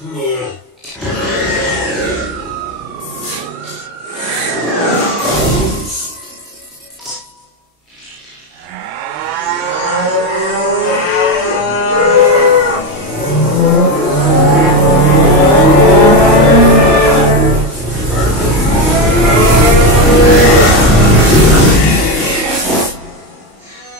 Yeah.